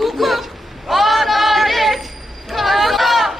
hukuk, adalet, kaza.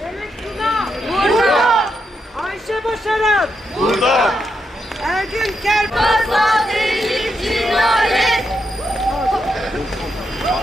Demek Tuna. Burada. Ayşe Başaran. Burada. Ergün Kerp. Kaza, delilik, cinayet.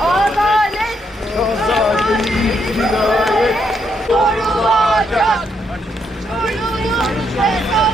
Adalet. Kaza, delilik, cinayet. Korulacak. Korulur. Ceza.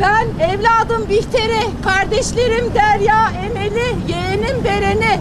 Ben evladım Bihter'i, kardeşlerim Derya, Emel'i, yeğenim Beren'i.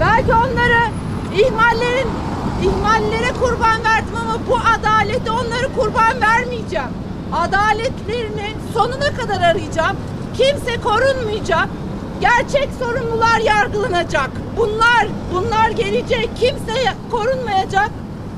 Belki onları ihmallerin ihmallere kurban verdim ama bu adalete onları kurban vermeyeceğim. Adaletlerini sonuna kadar arayacağım. Kimse korunmayacak. Gerçek sorumlular yargılanacak. Bunlar, bunlar gelecek. Kimse korunmayacak.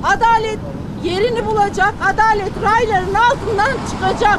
Adalet yerini bulacak. Adalet rayların altından çıkacak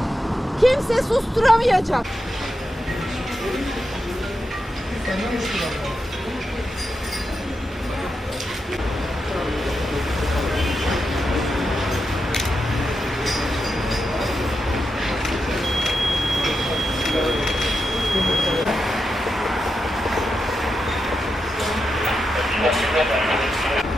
kimse susturamayacak.